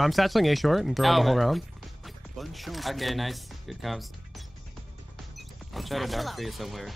Yeah, I'm satcheling A short and throwing Oh, the whole man. round. Okay, nice. Good comms. I'll try to dark for you somewhere.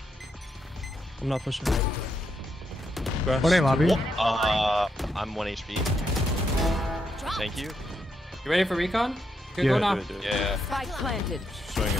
I'm not pushing. Grass. One A lobby. Uh, I'm 1 HP. Thank you. You ready for recon? Good Yeah. go now. Do it, do it. Yeah. Spike planted. Swing it.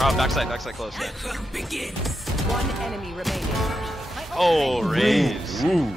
Oh, backside, backside close. One enemy remaining. Oh, raise. Ooh.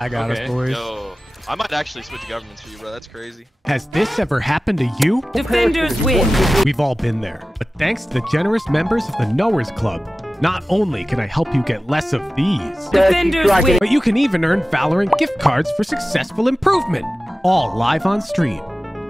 I got Okay. us, boys. Yo, I might actually switch governments for you, bro. That's crazy. Has this ever happened to you? Defenders win. We've all been there. But thanks to the generous members of the Knowers Club, not only can I help you get less of these, Defenders win. but you can even earn Valorant gift cards for successful improvement. All live on stream.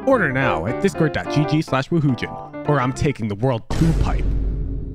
Order now at discord.gg slash woohoojin, or I'm taking the world to pipe.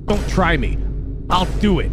Don't try me. I'll do it.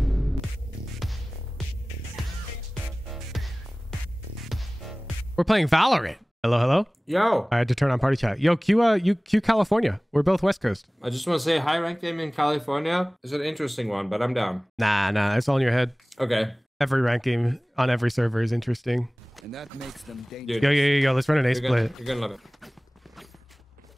We're playing Valorant. Hello, hello. Yo, I had to turn on party chat. Yo, Q, uh, you Q California. We're both West Coast. I just want to say high ranked game in California is an interesting one, but I'm down. Nah, nah, it's all in your head. Okay. Every rank game on every server is interesting. And that makes them dangerous. Dude, Yo, yo, yo, yo, let's run an A you're gonna, split. you're gonna love it.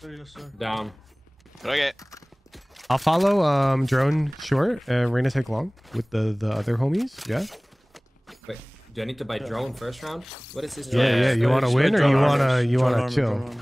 Sir, yes, sir. Down. Okay. I'll follow um drone short and Reyna take long with the the other homies. Yeah. Wait, do I need to buy drone first round? What is this? Yeah, drone? yeah. You want to win go or you want to you want to chill? drone.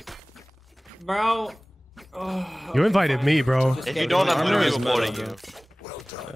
Bro. Oh, You invited fine. me, bro. If you don't, me. I'm literally reporting you.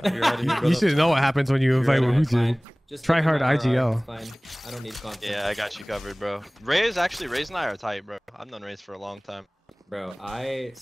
Yeah, you're out of You should know what happens when you invite You're right, Woohoojin. fine. Just Try hard my IGL. Fine. I don't need content. Yeah, I got you covered, bro. Ray is actually Raze and I are tight, bro. I've known Raze for a long time. Bro, I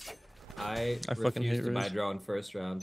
I, I fucking refuse hate to buy drone first round.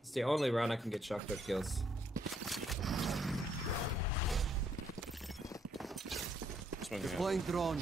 It's the only round I can get shotgun kills. Swing it. Deploying drone.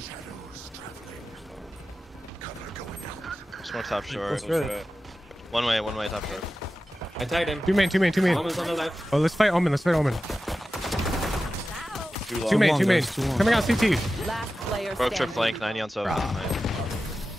Smoke top short. Let's go. One way, one way top short. I tagged him. Two main, two main, two main. Almost on the left. Oh, let's fight Omen. Let's fight Omen. Too long. Two main, long, two main. guys, too long. Coming out CT. Last player Broke trip flank, 90 on 7.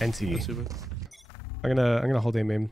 NT. I'm gonna I'm gonna hold A main.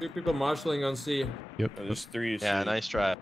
Two people marshalling on C. Yep. Oh, There's three. Yeah, C. nice try.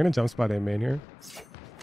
I'm gonna jump spot A main here.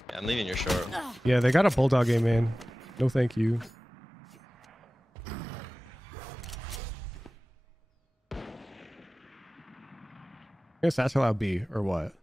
Yeah, I'm leaving your short. Yeah, they got a bulldog A main. No, thank you. I guess that's allowed B or what?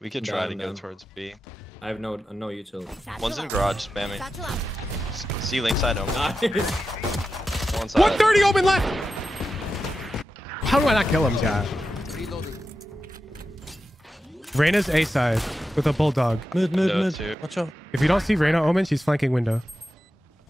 We could try to go down. towards B. I have no no utility. One's in garage, spamming. S- C link side home. Nice. One side. 130 open left! How do I not kill him, chat? Reloading. Reyna's A side with a bulldog. Mid, mid, No, mid. two. Watch out. If you don't see Reyna Omen, she's flanking window.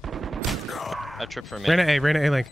I trip for me. Reyna A, Reyna A link.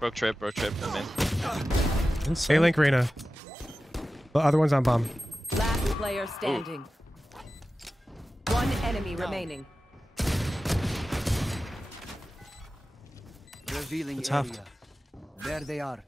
Broke trip, broke trip. I'm in. A link Reyna. The other one's on bomb. Last player standing. One enemy remaining. Revealing It's area. halved. There they are.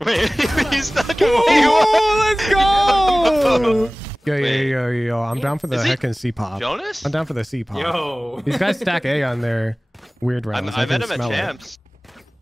Wait, he's stuck in wait, what? Oh, let's go! Yo, yo, yo, yo, yo, I'm down for the Is heckin' C pop. Jonas? I'm down for the C pop. Yo. These guys stack A on their weird I, rounds. I met can him at smell it. Champs.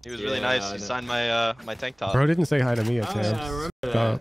He was really Yeah, nice. He signed my uh my tank top. Bro didn't say hi to me at Oh, yeah, I Champs. remember Uh, that.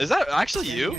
Is that actually you?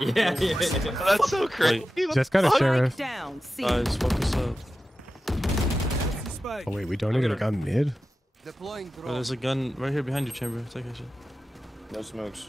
Yeah, yeah, yeah. That's so crazy. What just the got a sheriff. Strike down. C. Guys, focus up. Oh wait, we don't even gonna- got mid. Deploying Bro, drone. there's a gun right here behind you, chamber. Take that shit. No smokes.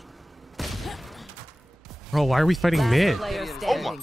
Bro, why are we fighting Last mid? Oh my.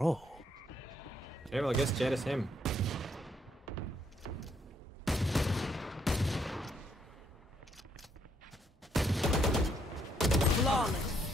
Oh. Yeah, well, I guess Jet is him.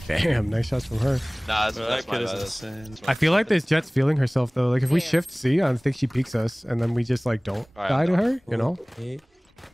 Damn, nice shots from her. Nah, that's, Bro, that's that kid is insane. I feel like this Jet's feeling herself though. Like if we shift C, I think she peeks us, and then we just like don't Alright, die to her, you know?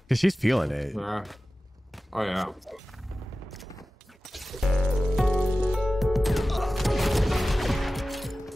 Cause she's feeling it. Yeah. Oh yeah.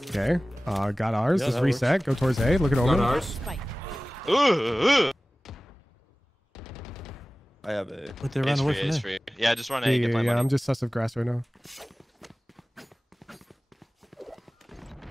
Okay. Uh, got ours. Yeah, Let's that reset. Go towards A. Look at Got ours. Ooh, ooh. I have a. But they Ace ran away free, from ace there. free. Yeah, just run Yeah, A. yeah, Get my yeah, money. I'm just sus of grass right now.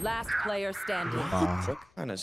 Last player standing. Uh, Kind of.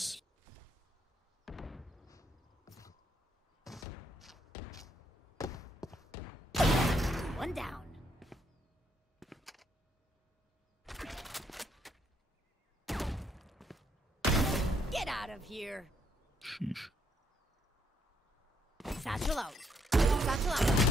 Satchel out. Satchel out.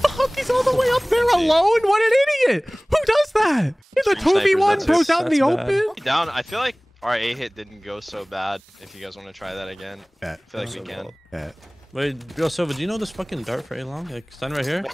Fuck, he's all the way up there alone? What an idiot! Who does that? He's a 2v1 snipers, goes that's- out in the bad. open? Down. I feel like our A hit didn't go so bad. If you guys want to try that again, Bet. I feel like we can. Bet. Wait, yo, Sova, do you know this fucking dart for A long? Like, stand right here.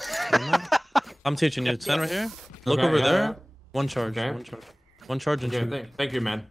I'm teaching you. Stand right here. Look Okay, over yeah, there. One charge. Okay. One charge. One charge and Okay, shoot. thank, thank you, man.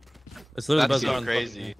It's literally That's the best so crazy.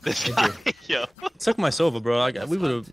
This guy, yo. Suck my Silva, bro. I got, we would have.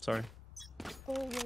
Sorry.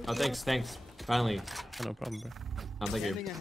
Oh, thanks, thanks. Finally. No problem, bro. Oh, thank you. Standing.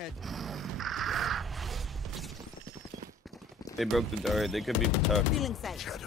They broke the dart. They could be tough. Feeling safe.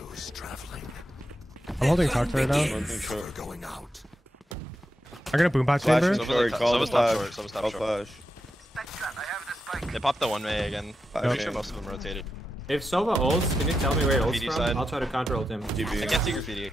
I'm holding talk right now. Smoking short. I'm gonna boombot Flash chamber. is Someone's short. like- Call the top flash. short, someone's top Call short. flash. They popped the one way again. Flash Pretty sure most of them rotated. If Sova ults, can you tell me where he ults PD from? side. I'll try to counter ult him. I TB. can't see graffiti.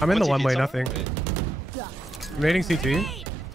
I'm in the one One way, nothing. Wait, raiding CT.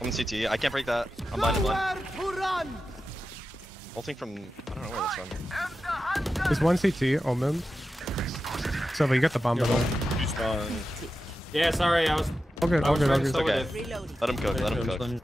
I'm in CT. I can't break that. I'm blind. I'm blind. Ulting from. I don't know where that's from. There's one CT, Omen. Sova, you got the bomb, by the way. You spawn. Yeah, sorry, I was. All good, I all was good, all trying good. slow okay. Let him cook. Let him cook. holding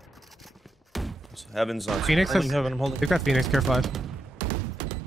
Heaven's on. Phoenix has, heaven. I'm holding. they've got Phoenix, care flash.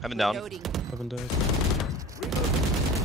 Heaven down. Reloading. Heaven died.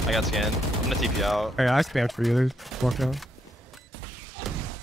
I got scanned. I'm gonna TP out. Hey, I spammed for you. There's walk out.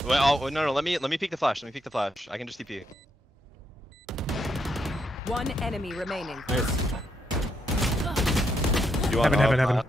Wait, oh no no. Let me let me peek the flash. Let me peek the flash. I can just TP. One enemy remaining. Nice. You want Heaven, heaven, off?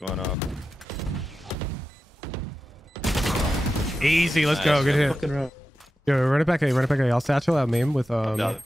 heaven. Going off. Easy, let's Nice, go. Good yeah. hit. Yo, run it back A, run it back A. I'll satchel out main with um down.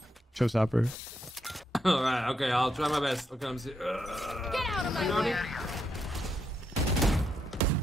Showstopper. Alright, okay, I'll try my best. Okay, let me see. Uh, Get out of my Reloading. way.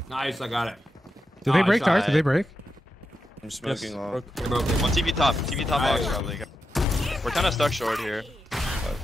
nice, I got it. Did they Nice, break darts? Did they break? I'm Yes. smoking long. broke. I. One TP top. TP top box probably. We're kind of stuck short here.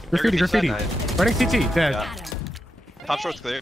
Graffiti, graffiti's graffiti. that Running CT, dead. Yeah. Top short's clear.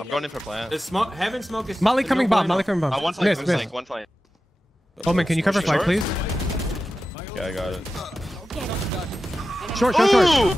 I'm going in for plant. The smoke, heaven smoke is. Molly coming no bomb. Molly coming bomb. Uh, one flank. miss, One miss. flank. One flank. Omen, can you cover flag, Short? please? Yeah, I got it. Short, short, short.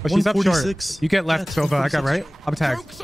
Ooh! Oh, she's up short. 146. You get left, That's Sova. I got right. I'm tagged.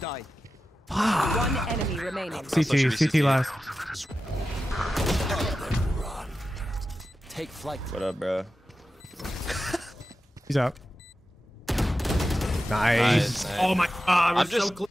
Die. Ah. One enemy remaining. CT, CT CT. last. Take flight. What up, bro? He's out. Nice. Nice, nice. Oh my god, I'm just- clean.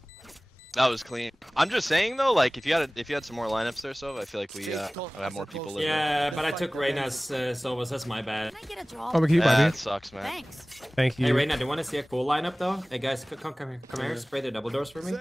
That was clean. I'm just saying though, like if you had if you had some more lineups there, so I feel like we uh, have more people. living. Yeah, but I took Reyna's uh, Sovas, that's my bad. Can I get a draw? Oh, but you, Yeah, buddy. that sucks, man. Thanks. Thank you. Hey you. Reyna, do you want to see a cool lineup though? Hey guys, come, come here, come here, spray the double doors for me.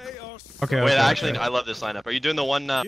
Okay. Wait, okay, actually, okay. I love this lineup. Are you doing the one uh,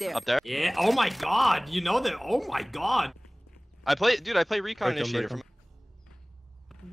There. up there? Yeah. Oh my god, you know that? Oh my god. I play, dude. I play Recon Break 'em, Initiator. break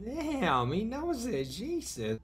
From, Damn, he knows it. Jesus.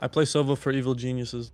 I play Sova for evil geniuses.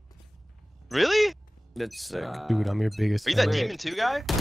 Really? That's sick. Uh, Dude, I'm your biggest Are you that fan. Wait. Demon Two guy?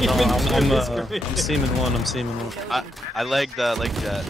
No, I'm, I'm, That's uh, great. I'm Seaman 1. I'm Seaman 1. I I legged uh, leg jet.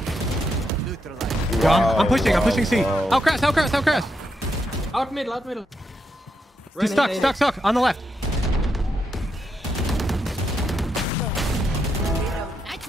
Neutralize. Yo, I'm, I'm pushing, I'm pushing C. wow. Out crash, out crash, out crash. Out middle, out middle. He's stuck, stuck, stuck. On the left.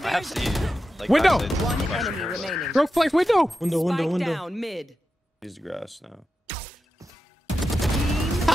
I have C. Like, Window! backside. One enemy remaining. Broke flank window. Window, window, Spike window. down mid. He's grass now.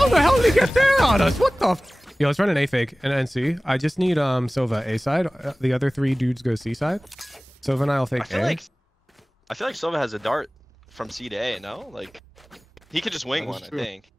How the hell did he get there on us? What the? F- Yo, let's run an A fake and NC. I just need um Sova A side. Uh, The other three dudes go C side. Sova and I'll fake I feel A. like I feel like Sova has a dart from C to A. No, like he could just wing one. true. I think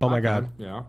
oh my god, Yeah.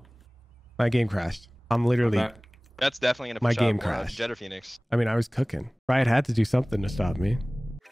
my game crashed. I'm literally. Okay. that's definitely gonna My game out more, crashed. Jet or Phoenix. I mean, I was cooking. Riot had to do something to stop me.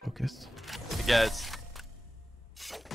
Focus. Yeah, it's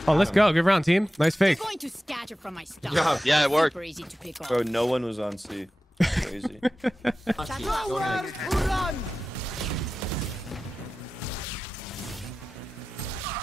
Oh, let's go. Good round, team. Nice fake. Going to scatter from my stuff. Yeah. yeah, it worked. Super easy to pick up. Bro, no one was on C. Crazy. Satchel out. Go ahead.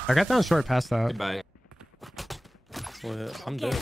I got down short past that. Goodbye. Well, I'm dead.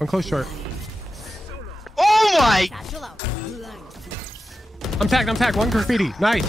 I'm close short. Oh my! Satchel out. I'm tagged. I'm tagged. One graffiti. Nice.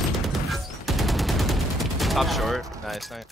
Top short. Nice, nice.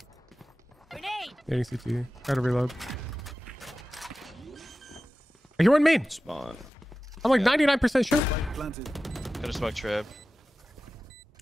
Grenade. Getting CT. Gotta reload. I hear one main. Spawn. I'm like 99% sure. Gonna smoke trip.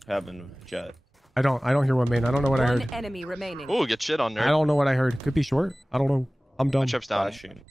Having jet. I don't. I don't hear one main. I don't know what I One heard. enemy remaining. Ooh, get shit on there. I don't know what I heard. Could be short. I don't know. I'm dumb. Trip's down. Flashing.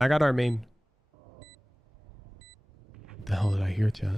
I got our main. What the hell did I hear, chat?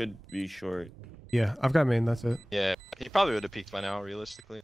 Could be short. Yeah, I've got main. That's it. Yeah, he probably would have peaked by now, realistically.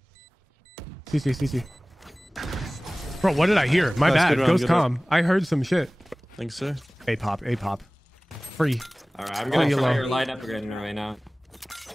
CC, CC. Bro, what did I hear? My Nice, bad. good Ghost good calm. I heard some shit. Thanks, sir. A pop, A pop. Free. Alright, I'm gonna you try low. your lineup again right now.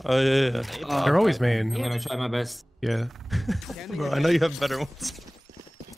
Oh yeah, yeah, yeah. They're always main. I'm main. gonna try my best. Yeah. Bro, I know you have better ones.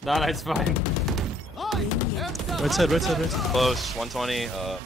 No, that's fine. Right side, right side, right side. Close, 120. Uh,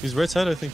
He's right side, I think.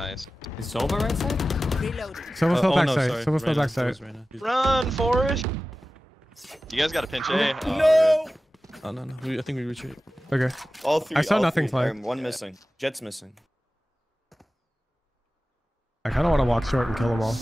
Nice. Is Sova right side? Reloading. Someone Uh, fell oh, no, backside. sorry. Someone fell Right now, backside. right now. He's- Run, Forrest. You guys got a pinch A. Uh, No! Oh no, no. We, I think we retreat. Okay. All three. I saw all nothing three. fly. Um, One missing. Jet's missing. I kind of want to walk short and kill them all.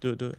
Do it, do it.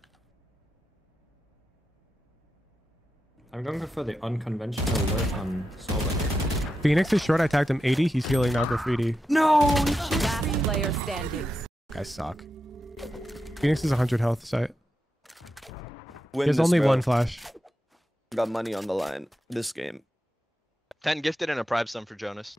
I'm going for the unconventional alert on Sova. Phoenix is short. I tagged him 80. He's healing now graffiti. Last player standing. Guys suck. Phoenix is 100 health site. Win There's only bro. one flash. Got money on the line this game. 10 gifted and a prime sum for Jonas.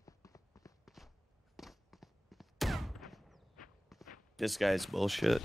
This guy's bullshit.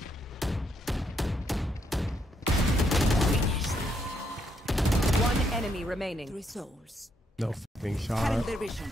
One enemy remaining. Three souls. No fucking shot. their vision.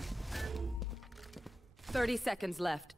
30 seconds left.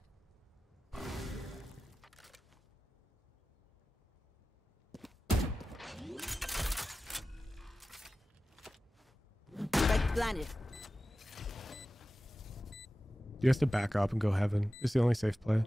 Right planet. You have to back up and go heaven. It's the only safe play.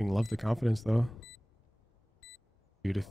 I love the confidence though. If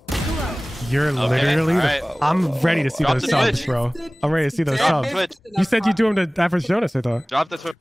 you're Okay, literally. the- alright. I'm ready to see Drop those subs, Twitch. bro. I'm ready to see those Drop subs. Twitch. You said you do them to average Jonas, I thought. Drop the Twitch.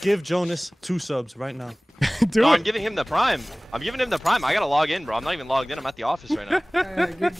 Give Jonas two subs right now. do No, I'm giving him the prime. I'm giving him the prime. I gotta log in, bro. I'm not even logged in. I'm at the office right now. Uh,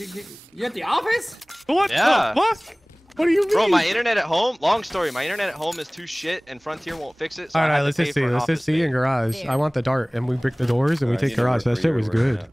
you at the office? What Yeah. the fuck? What do you mean? Bro, my internet at home, long story, my internet at home is too shit and Frontier won't fix it. So All I right, had to let's just see. Let's just see in garage. I want the dart, and we break the doors and we Alright, take garage. That shit was good. at.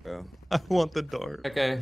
I want the dart. Okay.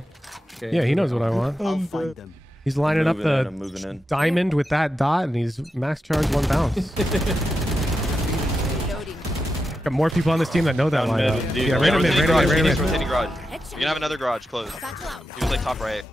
okay. Yeah, he knows what I want. I'll find them. He's lining up Moving in, the in. diamond with that dot, and he's max charge one bounce. Got more people on this team that know that Down mid, lineup. Yeah, Yeah, right in mid, rotating right in garage, mid, right in Phoenix mid. rotating garage. Headshot. You have another garage closed. He was like top right.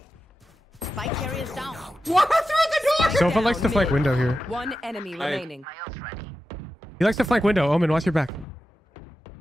Spike carriers down. Sova likes to flank window here. One enemy remaining. He likes to flank window. Omen, watch your back.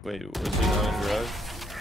Wait, was he on in garage?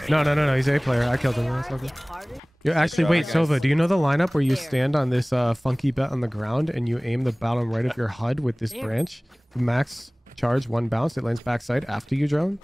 No, no, no, no. He's a player. I killed him. That's okay. Harder. You actually wait, guys. Sova. Do you know the lineup where you stand on this uh, funky bet on the ground and you aim the bottom right of your HUD with this branch? Max charge one bounce. It lands backside after you drone.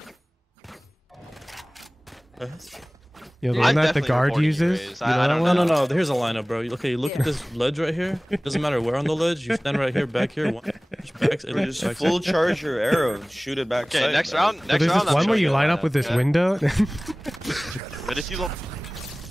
You know the Yeah, one I'm that the definitely guard reporting you, uses. Raze. You know I that don't No, one? no, no. Here's a lineup, bro. Okay, you look at this ledge right here. Doesn't matter where on the ledge. You stand right here, back here. One, back, it Just back full charge your arrow. Shoot it back. Okay, next round. So Next there's round. this I'm one where showing you line up with this okay? window. But if you look,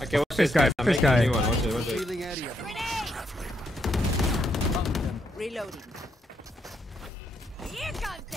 Okay, watch This this, guy, guys. I'm this making guy. new one. Watch it, watch it. Reloading. Here comes the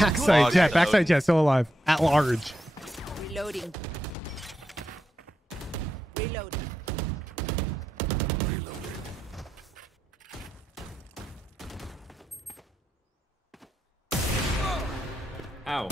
backside jet, backside jet, still alive. At large. Reloading. Reloading. Ow.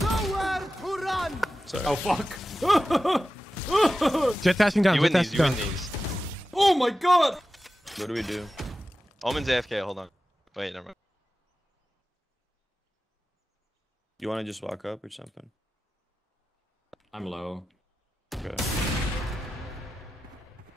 Nowhere to run. Oh, fuck. Jet dashing down, you jet win these. dashing You win down. these. Oh my god! What do we do? Omen's AFK. Hold on. Wait, never mind. You want to just walk up or something? I'm low. Okay.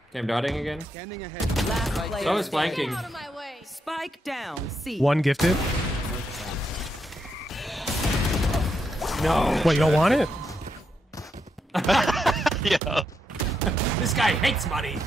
Okay, I'm darting again. Scanning ahead. Last player So flanking. Out of my way. Spike down. C. One gifted. No. Wait, you don't want it? yeah. This guy hates money.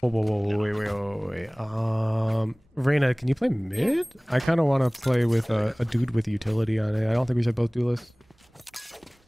Whoa, whoa, whoa, wait, wait, wait, wait. Um, Reyna, can you play mid? I kind of want to play with a, a dude with utility on it. I don't think we should both do this.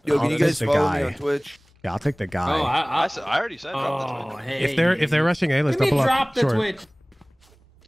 Yo, Oh, can you guys is the me guy. on Twitch? Yeah, I'll take the guy. Oh, I, I, I, s- I already said drop the oh, Twitch. hey. if they're if they're rushing A, let's Let me double drop up. the Short. Twitch.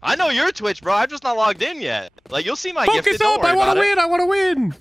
I know your Twitch, bro. I'm just not logged in yet. Like you'll see my Focus gifted. Don't up! I want about to it. win! I want to win!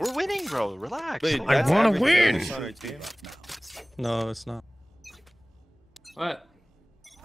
We're winning, bro. Relax. Wait, Relax. that's wanna win. else on our team? No, it's not. What?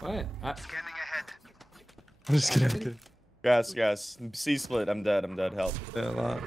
What? I, I'm just kidding. Gas, gas. C split. I'm dead. I'm dead. Help. Yeah, a lot.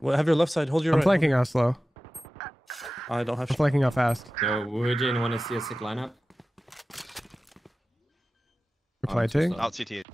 Well, have your left side. Hold your I'm right. flanking out slow. I don't have. I'm flanking out fast. so, you want to see a sick lineup? We're Oh, planting. just, Out CT.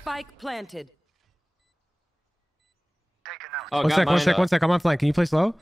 Spike planted. Oh, One got sec, one mine. sec, one sec. I'm on flank. Can you play slow?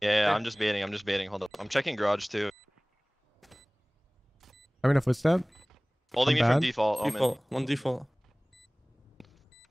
Yeah, yeah, I'm just baiting. I'm just baiting. Hold up. I'm checking garage too. I'm in a footstep. Holding I'm me from default. Omen. Default. One default.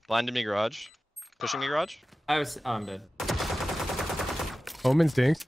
Blinding me garage. Pushing me garage. I was. Oh, I'm dead. Omen stinks.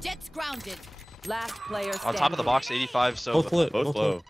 Jets grounded. Last player On top of the box, 85. So Both lit. Both Both low. low.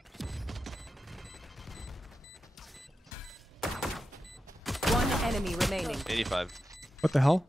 One enemy remaining. 85. What the hell?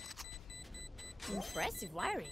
Impressive wiring.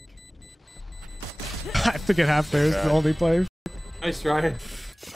I have to get half there. It's the only play. Nice try.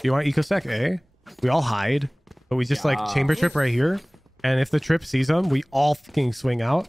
You want ecosec A? Eh? We all hide, but we just like chamber trip right here. And if the trip sees them, we all fucking swing out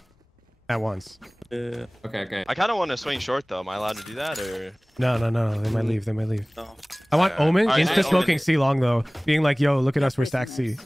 at once. Yeah. Okay, okay. I kind of want to swing short though. Am I allowed to do that or? No, no, no. They might leave. They might leave. No. I want Alright. Omen Alright, insta Omen. smoking C long though, being like, "Yo, look at us. We're stack C."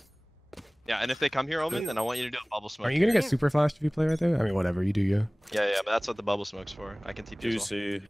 Yeah, and if they come here, Omen, then I want you to do a bubble smoke. Aren't you gonna here. get super flashed if you play right there? I mean, whatever you do, you. Yeah, yeah, but that's what the bubble smoke's for. I can TP Two as well. C.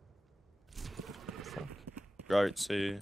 Guard C.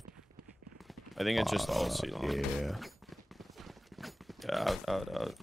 I think it's just all C long. Yeah. Yeah, out, out, out.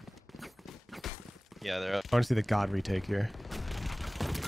Yeah, they're up. I want to see the god retake here.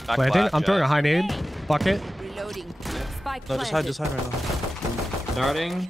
Back Planting. flat, I'm throwing a Jet. high nade. Bucket. Reloading. Spike No, just hide. Just hide right now. Starting.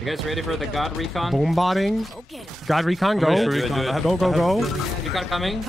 You guys ready for the God Recon? Boom botting. Go get 'em. God recon. Wait for Go. recon. I have- Go, go, I have- go. Coming.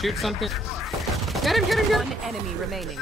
Shoot something. Get him, get him, get him. One enemy remaining.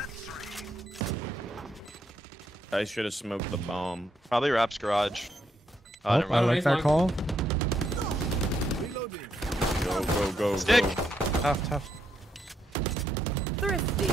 I should have smoked the bomb. Probably wraps garage. Oh, Oh, I like that long. call. Go, go, go, Stick. go. Half, half. Thrifty.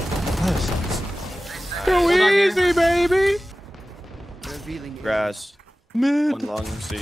Too on here. easy, baby. Grass. One long C.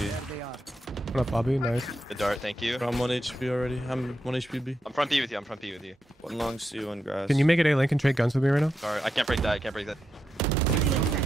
What up, Bobby? Nice. The dart, thank you. I'm one HP already. I'm one HP I'm front B with you. I'm front B with you. One long C, one grass. Can you make it A link and trade guns with me right now? Sorry, I can't break that. I can't break that.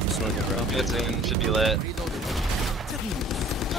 smoke it, bro? It's in. Should be lit.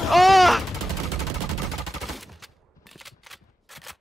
Ah!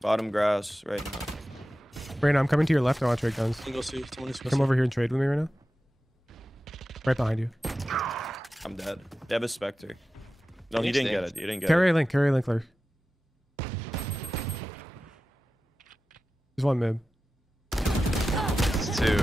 Bottom grass right now. Reyna, I'm coming to your left. I want to trade guns. Go see. Someone Come over here and trade with me right now. Right behind you. I'm dead. They have a Spectre. No, he didn't get it. You didn't get Carry it. A link. Carry A link, clear. There's one mid. It's two.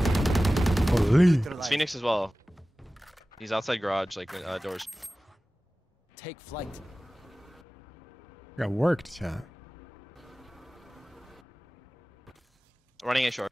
Holy. It's Phoenix as well. He's outside garage, like uh, doors. Take flight. Got worked, chat. Running a short.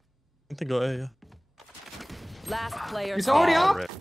I think go A. Yeah. Last player He's already standing. up. rip.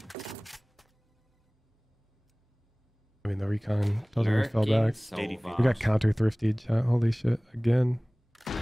I mean, the recon totally fell Lurking back. so We got fast. counter thrifty, chat. Holy shit. Again.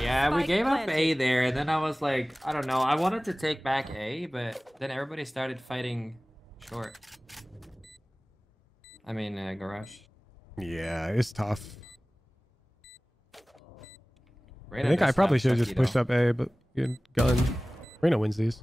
Yeah, we Spike gave up. A there, and then I was like, I don't know. I wanted to take back A, but then everybody started fighting short. I mean, uh, garage. Yeah, it's tough. I think I probably should have just sucky, pushed though. up A, but good gun. Reyna wins these.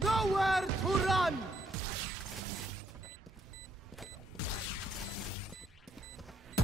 Nowhere to run!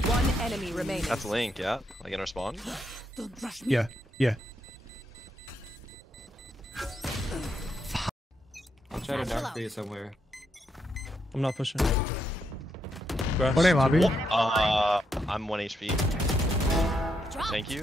One enemy remaining. That's Link, yeah. Like in our spawn. Don't rush me. Yeah, yeah. I'll try to dark for you somewhere. I'm not pushing. Grass. One A lobby. Uh, I'm one HP. Thank you.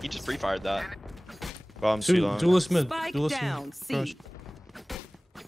He just pre-fired that. Bomb C Two, long. duelist mid. Spike Duelist down. mid.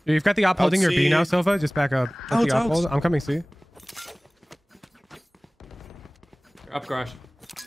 You've got the op holding your B now, Sova. Just back up. Out, the op hold. I'm coming, see. Up garage.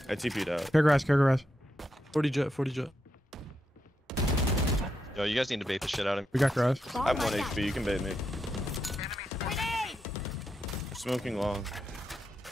I TP'd out. Care garage, care garage. 40 jet, 40 jet. Yo, you guys need to bait the shit out of me. We got garage. I'm 1 HP. You can bait me. Grenade! Smoking long.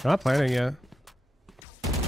I'm not planning yet.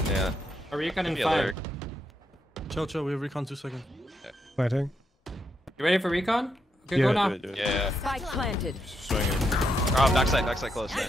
Yeah. Are recon in Be a five? lyric. Chill, chill. We have recon two seconds. Planting. You ready for recon? Okay, Yeah. go now. Do it, do it. Yeah, yeah. Spike planted. Swinging. Oh, backside, backside close. Yeah.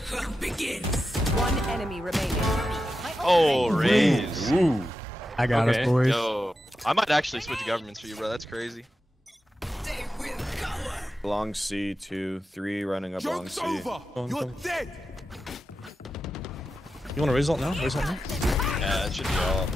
One enemy remaining. Oh, raise. Ooh. I got Okay. us, boys. Yo, I might actually switch governments for you, bro. That's crazy. Long C, two, three, running up long C. Go on, go on. You want to result now? Result now? Yeah, that should be all.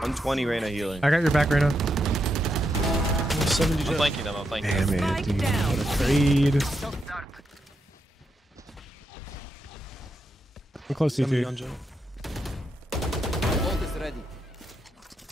120 Reyna healing. I got your back right now. 70 I'm jet. flanking them. I'm flanking Damn them. it, Spike dude. What a trade. I'm close 70 CT. on jet. Ult is ready.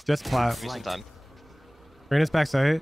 Just plat. Give me some time. Reyna's backside.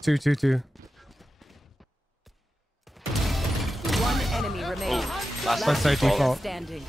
Two, two, two. Last Left side default. default. Standing.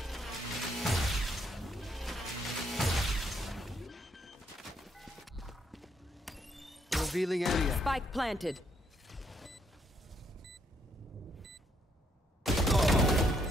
Revealing area. Spike planted.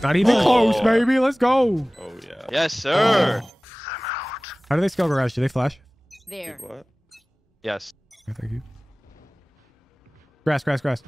Not even Oh. close, baby. Let's go. Oh, yeah. Yes, sir. Oh. How do they scale garage? Do they flash? There. What? Yes. Okay, thank you. Grass, grass, grass.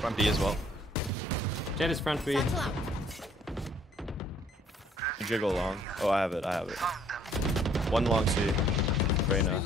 Front B as well. Jet is front B. Satchel out. Jiggle long. Oh, I have it. I have it. One long C. Reyna.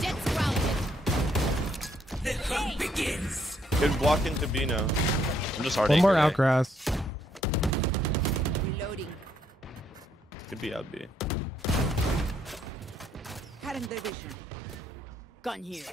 Jets grounded. Good walk into B now. I'm just hard One more anchoring, out eh? Reloading. Could be out B. Cutting their vision. Gun here.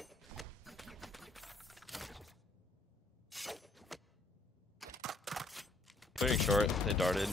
Clearing short. They darted.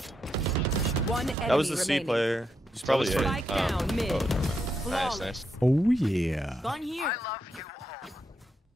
One enemy That was the C remaining. player. He's probably was A. Spike Oh. down mid. Never mind. Nice, nice. Oh, yeah. Gun here.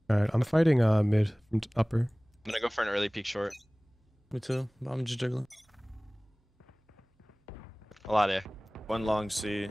All right, I'm fighting uh mid from upper. I'm gonna go for an early peek short. Me too. I'm just jiggling. A lot of One long C.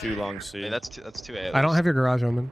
Two long C. Hey, that's two, that's two A. at I don't have your garage open.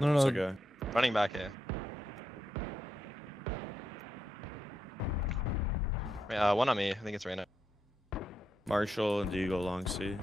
No, no, It's no. okay. running back A. Uh, one on me. I think it's Reyna. Marshal and Deagle long C.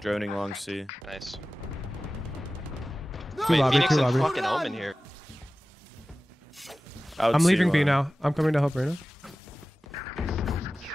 Droning long C. Nice. Two Wait, lobby, Phoenix two and lobby. fucking Omen here. Out I'm C leaving B now. I'm coming to help Reyna.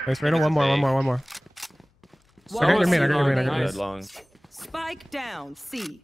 Nice, Reyna. One more, one more, one more. I got your main, I got your main, I got your main. long. Spike down C.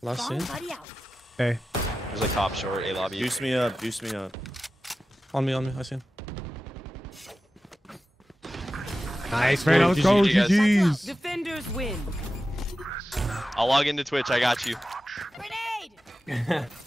Last scene. Body out. Hey, There's a top short A lobby. Juice me up. Juice me up. On me, on me. I see him. Nice, Reyna. Let's go. GG. GG's. Defenders win. I'll log into Twitch. I got you. Grenade.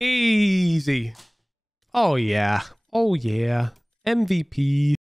Easy. Oh yeah. Oh yeah. MVP.